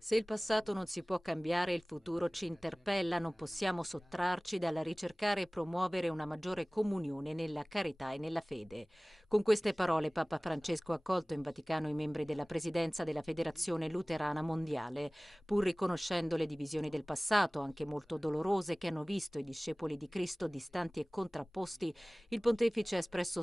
Se il passato non si può cambiare, il futuro ci interpella, non possiamo sottrarci dalla ricercare e promuovere una maggiore comunione nella carità e nella fede. Con queste parole Papa Francesco ha accolto in Vaticano i membri della presidenza della Federazione Luterana Mondiale, pur riconoscendo le divisioni del passato, anche molto dolorose, che hanno visto i discepoli di Cristo distanti e contrapposti, il pontefice ha espresso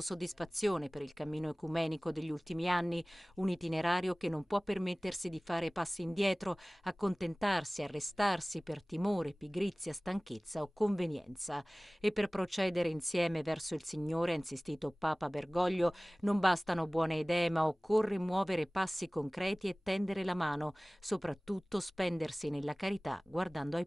soddisfazione per il cammino ecumenico degli ultimi anni, un itinerario che non può permettersi di fare passi indietro, accontentarsi, arrestarsi per timore, pigrizia, stanchezza o convenienza. E per procedere insieme verso il Signore, ha insistito Papa Bergoglio, non bastano buone idee, ma occorre muovere passi concreti e tendere la mano, soprattutto spendersi nella carità guardando ai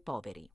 poveri.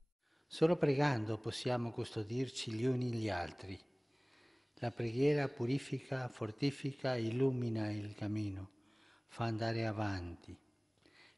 Solo pregando possiamo custodirci gli uni gli altri. La preghiera purifica, fortifica, illumina il cammino, fa andare avanti.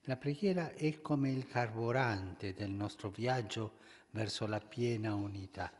La preghiera è come il carburante del nostro viaggio verso la piena unità.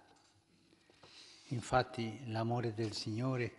Infatti l'amore del Signore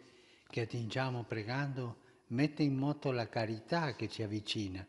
che attingiamo pregando mette in moto la carità che ci avvicina.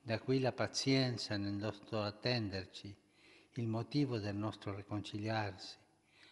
Da qui la pazienza nel nostro attenderci, il motivo del nostro riconciliarsi,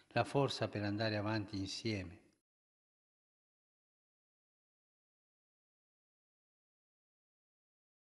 la forza per andare avanti insieme.